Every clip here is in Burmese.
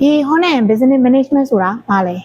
ဒီ Honda and Business Management ဆိုတာဘာလဲ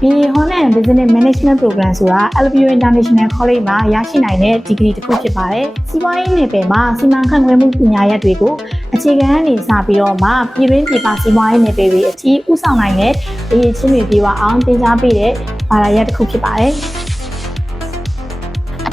ဒီ Honda and Business Management Program ဆိုတာ LPU International College မှာရရှိနိုင်တဲ့ degree တစ်ခုဖြစ်ပါတယ်။စီးပွားရေးနယ်ပယ်မှာစီမံခန့်ခွဲမှုပညာရပ်တွေကိုအခြေခံအနေစပြီးတော့မှပြည်တွင်းပြည်ပစီးပွားရေးနယ်ပယ်တွေအထိဥဆောင်နိုင်တဲ့အရေးချင်းတွေပြေဝအောင်သင်ကြားပေးတဲ့ဘာသာရပ်တစ်ခုဖြစ်ပါတယ်။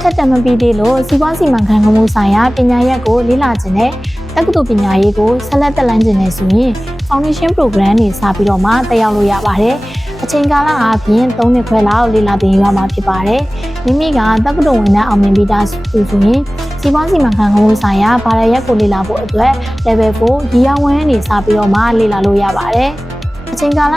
အထက်တမပြီးသေးလို့စီးပွားစီမံခန့်ခွဲမှုဆိုင်ရာပညာရပ်ကိုလေ့လာခြင်းနဲ့တက္ကသိုလ်ပညာရေးကိုဆက်လက်တက်လှမ်းခြင်းနဲ့ဆိုရင် Foundation Program တွေစပြီးတော့မှတက်ရောက်လို့ရပါတယ်။အချိန်ကာလအားဖြင့်3နှစ်ခွဲလောက်လေ့လာသင်ယူရမှာဖြစ်ပါတယ်။မိမိကတက္ကသိုလ်ဝင်တန်းအောင်မြင်ပြီးသားသူဆိုရင်စီးပွားစီမံခန့်ခွဲမှုဆိုင်ရာဘာသာရပ်ကိုလေ့လာဖို့အတွက် Level 4ဒီရဝန်းနေစပြီးတော့မှလေ့လာလို့ရပါတယ်။အချိန်ကာလ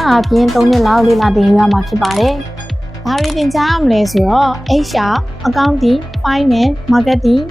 အားဖြင့်3နှစ်လောက်လေ့လာသင်ယူရမှာဖြစ်ပါတယ်။ ဘာတွေသင်ကြားရမလဲဆိုတော့ HR, Accounting, Finance, Marketing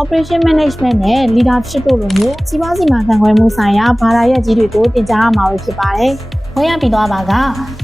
operation management နဲ့ leadership တို့လိုမျိုးစီးပွားစီမံခန့်ခွဲမှုဆိုင်ရာဘာသာရပ်ကြီးတွေကိုသင်ကြားရမှာဖြစ်ပါတယ်။ဝင်ရပြီးသွားပါက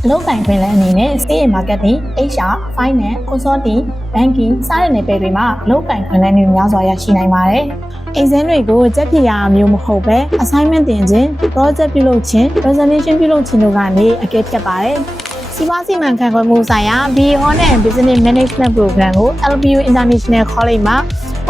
အလုပ်တိုင်ခွင့်လည်းအနေနဲ့ sales and marketing, HR, finance, consulting, banking စတဲ့နယ်ပယ်တွေမှာအလုပ်တိုင်ခွင့်လည်းမျိုးများစွာရရှိနိုင်ပါတယ်။ exam တွေကိုကြက်ဖြစ်ရအောင်မျိုးမဟုတ်ပဲ assignment တင်ခြင်း project ပြုလုပ်ခြင်း presentation ပြုလုပ်ခြင်းတို့ကနေအကဲဖြတ်ပါတယ်။ စီးပွားစီမံခန့်ခွဲမှုဆိုင်ရာ B Honda and Business Management Program ကို LPU International College မှာ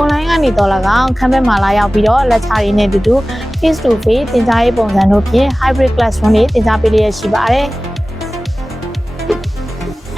online ကနေတော့၎င်းခန်းဘက်မှာလာရောက်ပြီးတော့ lecture တွေနဲ့အတူတူ face to face သင်ကြားရေးပုံစံတို့ဖြင့် hybrid classroom တွေသင်ကြားပေးလျက်ရှိပါတယ်။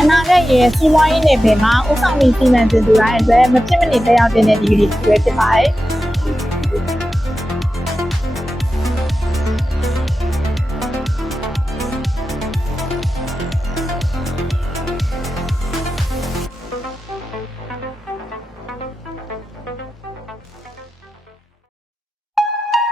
အနာဂတ်ရဲ့စီးပွားရေးနယ်ပယ်မှာဥဆောင်မှုစီမံတင်သူတိုင်းအတွက်မဖြစ်မနေတက်ရောက်တဲ့ဒီဂရီတစ်ခုပဲဖြစ်ပါတယ်။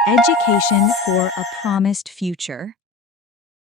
Education for a Promised Future.